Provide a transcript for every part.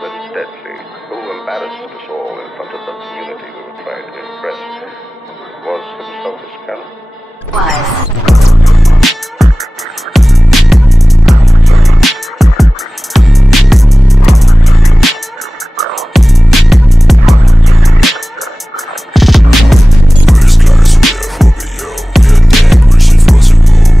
but deadly, who embarrassed us all in front of the community we were trying to impress,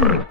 Sure.